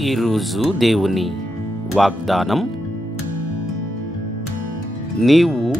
ఈరోజు దేవుని వాగ్దానం. నీవు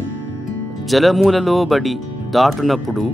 జలమూలలో బడి దాటునప్పుడు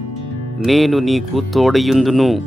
నేను నీకు తోడయుందును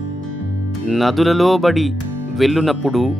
నదులలో బడి వెళ్ళునప్పుడు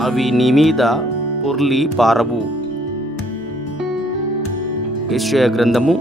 అవి నీ మీద పొర్లి పారవు. యశ్వయ గ్రంథము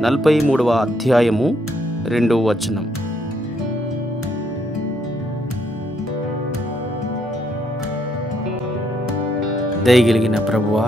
నలభై మూడవ అధ్యాయము రెండవ వచనం. దయగలిగిన ప్రభువా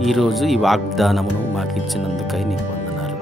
ఈరోజు ఈ వాగ్దానమును మాకు ఇచ్చినందుకై నీకు వందనాలు.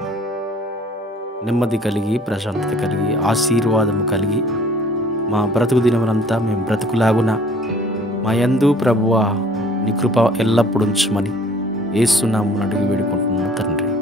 నెమ్మది కలిగి ప్రశాంతత కలిగి ఆశీర్వాదము కలిగి మా బ్రతుకు దినమునంతా మేము బ్రతుకులాగున మా యందు ప్రభువా నీ కృప ఎల్లప్పుడూ ఉంచమని ఏసునామని అడిగి వేడుకుంటున్నాను తండ్రి.